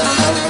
Thank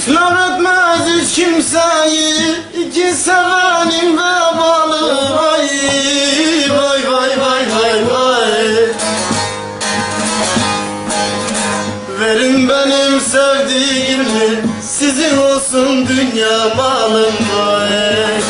İflah etmez hiç kimseyi iki sevenim vebalı Vay vay vay vay vay vay. Verin benim sevdiğimi sizin olsun dünya malım vay.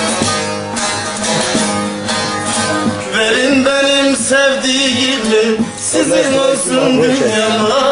Verin benim sevdiğimi sizin olsun dünya malım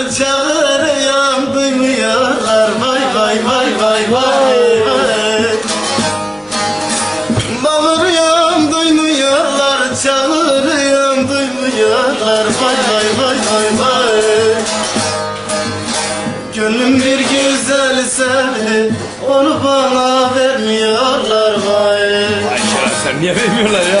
onu bana vermiyorlar vay. Ay şerefsizler niye vermiyorlar ya?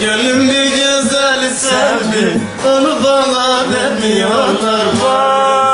Gönlüm bir güzel sevdi. Onu bana vermiyorlar vay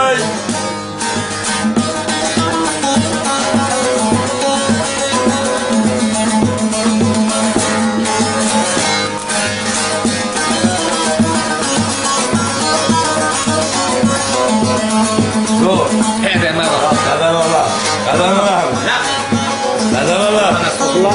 ola.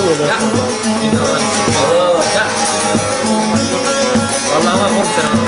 Vallahi ama korkuyorum.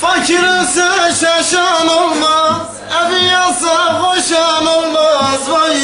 Fakirse şaşan olmaz Evi yasa koşan olmaz Vay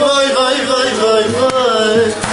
vay vay vay vay vay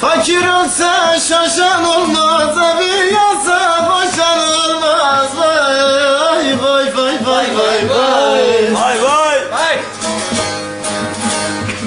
Fakirse şaşan olmaz Evi yasa koşan olmaz Vay vay vay vay vay vay Vay vay. Hay.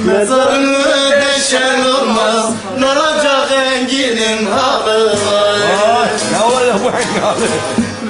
Mezarını deşen olmaz Ne olacak Engin'in halı vay Vay. Ne olacak bu engalı?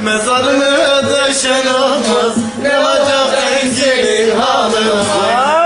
Mezarını deşen olmaz Ne olacak Engin'in halı vay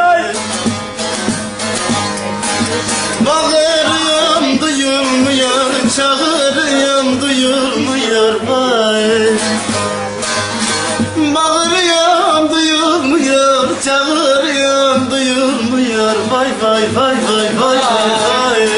Çağırıyorum duyulmuyor Vay vay vay vay vay vay vay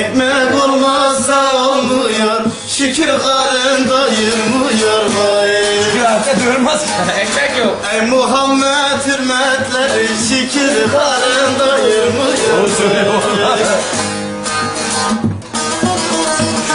Ekmek olmazsa olmuyor Şükür karın doyurmuyor vay hafta durmaz ki. Ekmek yok. Ey Muhammed hürmetleri Şükür karın doyurmuyor Onu söyle oğlum.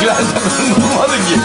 Hafta durmadın ki.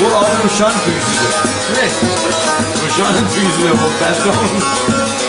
Bu abi Ruşan tüyüsüdür. Jean-Louis le professeur.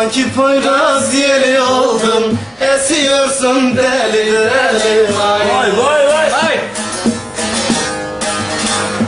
Sanki Poyraz yeli oldum Esiyorsun deli deli. Vay Vay vay. Vay.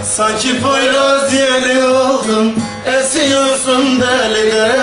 Sanki Poyraz yeli oldum Esiyorsun deli deli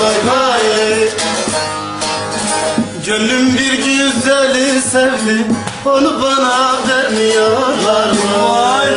vay vay Gönlüm bir güzeli sevdi. Onu bana vermiyorlar vay.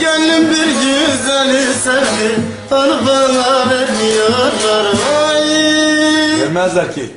Gönlüm bir güzeli sevdi. Onu bana vermiyorlar vay. Vermezler ki.